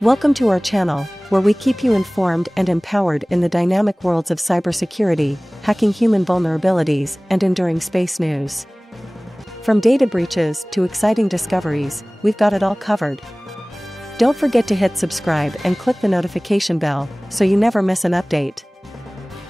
Welcome to our channel, where we keep you informed and empowered in the dynamic worlds of cybersecurity, hacking human vulnerabilities, and enduring space news. From data breaches to exciting discoveries, we've got it all covered. Don't forget to hit subscribe and click the notification bell so you never miss an update.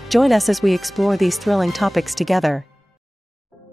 Join us as we explore these thrilling topics together.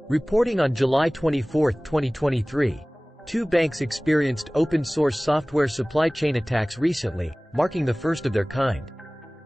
Reporting on July 24, 2023, two banks experienced open-source software supply chain attacks recently, marking the first of their kind.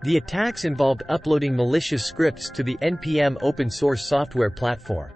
The attacks involved uploading malicious scripts to the NPM open-source software platform.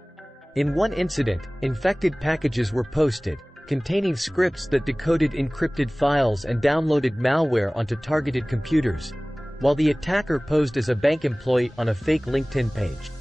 In one incident, infected packages were posted, containing scripts that decoded encrypted files and downloaded malware onto targeted computers, while the attacker posed as a bank employee on a fake LinkedIn page.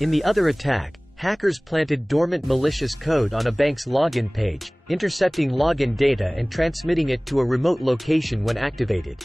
In the other attack, Hackers planted dormant malicious code on a bank's login page, intercepting login data and transmitting it to a remote location when activated.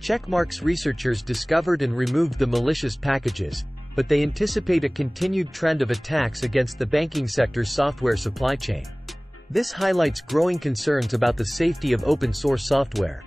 Checkmarx researchers discovered and removed the malicious packages, but they anticipate a continued trend of attacks against the banking sector's software supply chain. This highlights growing concerns about the safety of open-source software.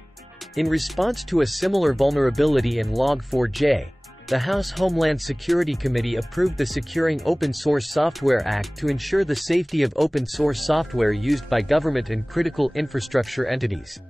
In response to a similar vulnerability in Log4j, the House Homeland Security Committee approved the Securing Open Source Software Act to ensure the safety of open source software used by government and critical infrastructure entities.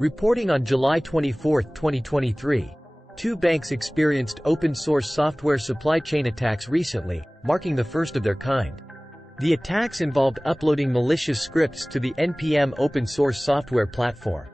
Reporting on July 24, 2023, two banks experienced open source software supply chain attacks recently, marking the first of their kind. The attacks involved uploading malicious scripts to the NPM open source software platform.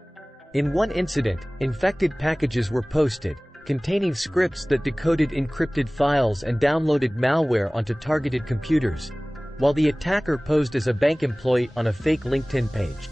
In one incident, infected packages were posted, containing scripts that decoded encrypted files and downloaded malware onto targeted computers, while the attacker posed as a bank employee on a fake LinkedIn page.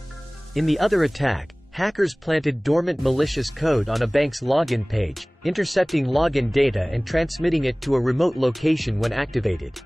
In the other attack, hackers planted dormant malicious code on a bank's login page, intercepting login data and transmitting it to a remote location when activated.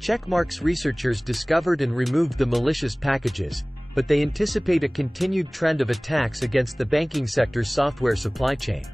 Checkmarx researchers discovered and removed the malicious packages, but they anticipate a continued trend of attacks against the banking sector's software supply chain.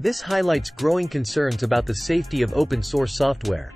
This highlights growing concerns about the safety of open-source software.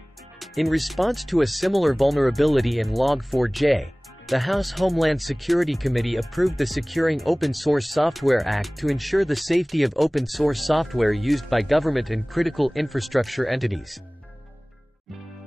In response to a similar vulnerability in Log4j, the House Homeland Security Committee approved the Securing Open Source Software Act to ensure the safety of open-source software used by government and critical infrastructure entities.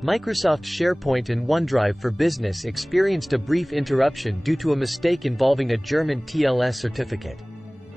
Microsoft SharePoint and OneDrive for Business experienced a brief interruption due to a mistake involving a German TLS certificate.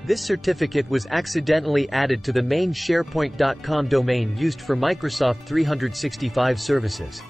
This certificate was accidentally added to the main SharePoint.com domain used for Microsoft 365 services.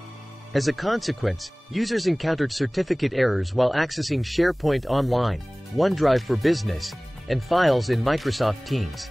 As a consequence, users encountered certificate errors while accessing SharePoint Online, OneDrive for Business, and files in Microsoft Teams.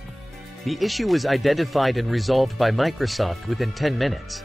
The issue was identified and resolved by Microsoft within 10 minutes.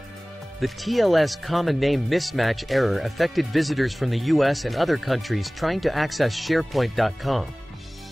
The TLS common name mismatch error affected visitors from the US and other countries trying to access SharePoint.com.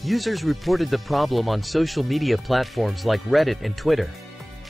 Users reported the problem on social media platforms like Reddit and Twitter.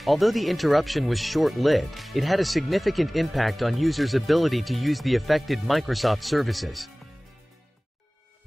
Although the interruption was short-lived, it had a significant impact on users' ability to use the affected Microsoft services.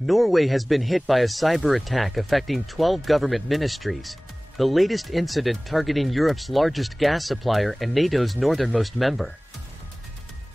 Norway has been hit by a cyber attack affecting 12 government ministries, the latest incident targeting Europe's largest gas supplier and NATO's northernmost member.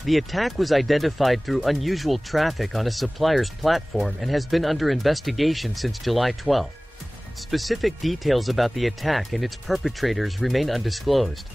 The attack was identified through unusual traffic on a supplier's platform and has been under investigation since July 12. Specific details about the attack and its perpetrators remain undisclosed.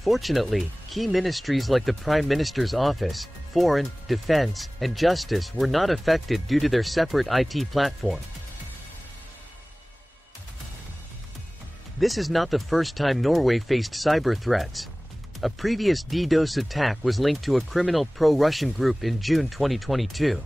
Fortunately, key ministries like the Prime Minister's Office, Foreign, Defense, and Justice were not affected due to their separate IT platform. This is not the first time Norway faced cyber threats. A previous DDoS attack was linked to a criminal pro-Russian group in June 2022.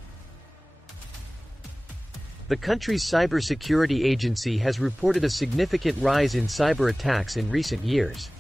The country's cybersecurity agency has reported a significant rise in cyber attacks in recent years.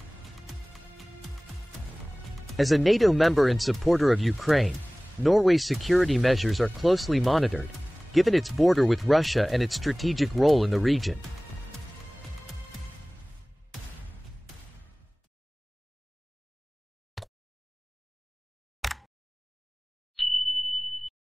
As a NATO member and supporter of Ukraine, Norway's security measures are closely monitored, given its border with Russia and its strategic role in the region.